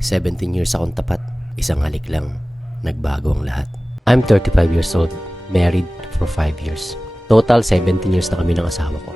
17 years akong tapat, isang halik lang, nagbago ang lahat. I'm 35 years old, married for 5 years. Total 17 years na kami ng asawa ko.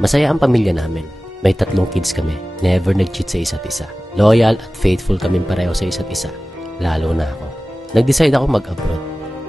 Masaya ang pamilya namin. May tatlong kids kami. Never nag-cheat sa isa't isa. Loyal at faithful kami pareho sa isa't isa. Lalo na ako. Nag-decide ako mag-abroad.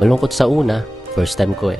Malungkot sa una, first time ko eh.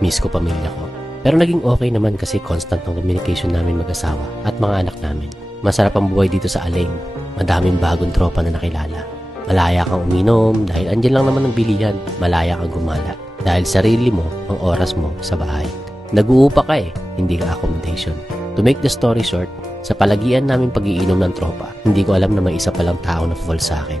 Miss ko pamilya ko. Pero naging okay naman kasi constant ng communication namin mag-asawa at mga anak namin. Masarap ang buhay dito sa Aling. Madaming bagong tropa na nakilala. Malaya kang uminom dahil andyan lang naman ang bilihan. Malaya kang gumala dahil sarili mo ang oras mo sa bahay. Nag-uupa ka eh, hindi ka accommodation. To make the story short, sa palagian namin pag-iinom ng tropa, hindi ko alam na may isa palang tao na fall sa akin.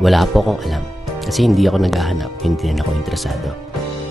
Wala po akong alam kasi hindi ako naghahanap, hindi rin ako interesado.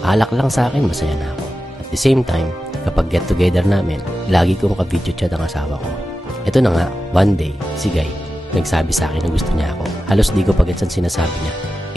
Alak lang sa akin, masaya na ako. At the same time, kapag get together namin, lagi kong ka-video chat ang asawa ko. Ito na nga, one day, si Guy, nagsabi sa akin na gusto niya ako. Halos di ko pagkatsan sinasabi niya.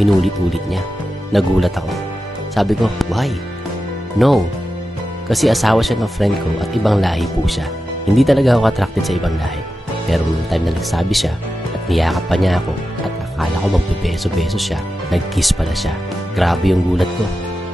Inulit-ulit niya. Nagulat ako. Sabi ko, why? No. Kasi asawa siya ng friend ko at ibang lahi po siya. Hindi talaga ako attracted sa ibang lahi. Pero nung time na nagsabi siya at niyakap pa niya ako at akala ko magbebeso-beso siya, nag-kiss pala siya. Grabe yung gulat ko.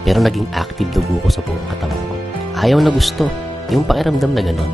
Pero naging active dugo ko sa buong katawan ko. Ayaw na gusto. Yung pakiramdam na ganon.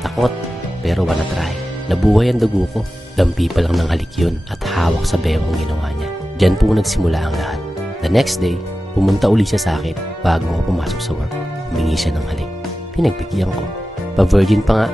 Takot. Pero wanna try. Nabuhay ang dugo ko. Dampi pa lang ng halik yun at hawak sa bewang ginawa niya. Diyan po nagsimula ang lahat. The next day, pumunta uli siya sa akin bago ako pumasok sa work. Humingi siya ng halik. Pinagbigyan ko. Pa-virgin pa nga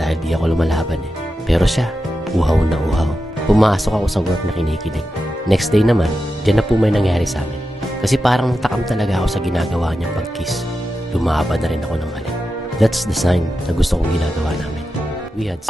dahil di ako lumalaban eh. Pero siya, uhaw na uhaw. Pumasok ako sa work na kinikilig. Next day naman, dyan na po may nangyari sa amin. Kasi parang natakam talaga ako sa ginagawa niyang pag-kiss. Lumaban na rin ako ng halik. That's the sign na gusto kong ginagawa namin. We had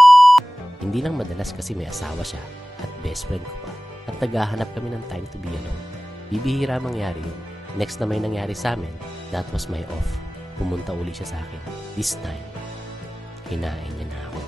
hindi lang madalas kasi may asawa siya at best friend ko pa. At naghahanap kami ng time to be alone. Bibihira mangyari yun. Next na may nangyari sa amin, that was my off. Pumunta uli siya sa akin. This time, kinain niya na ako.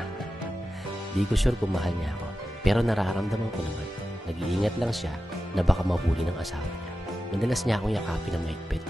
Di ko sure kung mahal niya ako. Pero nararamdaman ko naman, nag-iingat lang siya na baka mahuli ng asawa niya. Madalas niya akong yakapin ng maigpit.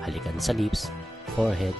Halikan sa lips, forehead,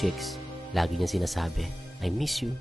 cheeks. Lagi niya sinasabi, I miss you.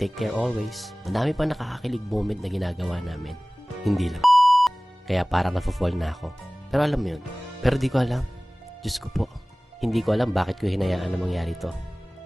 Take care always. Madami pa nakakakilig moment na ginagawa namin. Hindi lang. Kaya parang nafo-fall na ako. Pero alam mo yun. Pero di ko alam. Diyos ko po. Hindi ko alam bakit ko hinayaan na mangyari to.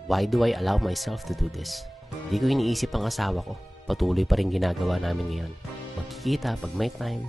Why do I allow myself to do this? Di ko iniisip ang asawa ko. Patuloy pa rin ginagawa namin ngayon. Magkikita pag may time.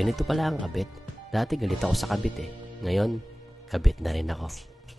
Ganito pala ang kabit. Dati galit ako sa kabit eh. Ngayon, kabit na rin ako.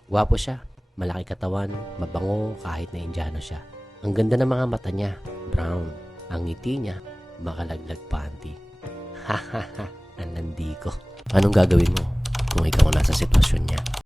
Gwapo siya. Malaki katawan, mabango kahit na Indiano siya. Ang ganda ng mga mata niya, brown. Ang ngiti niya, makalaglag panty. Hahaha, ang landi ko. Anong gagawin mo kung ikaw nasa sitwasyon niya?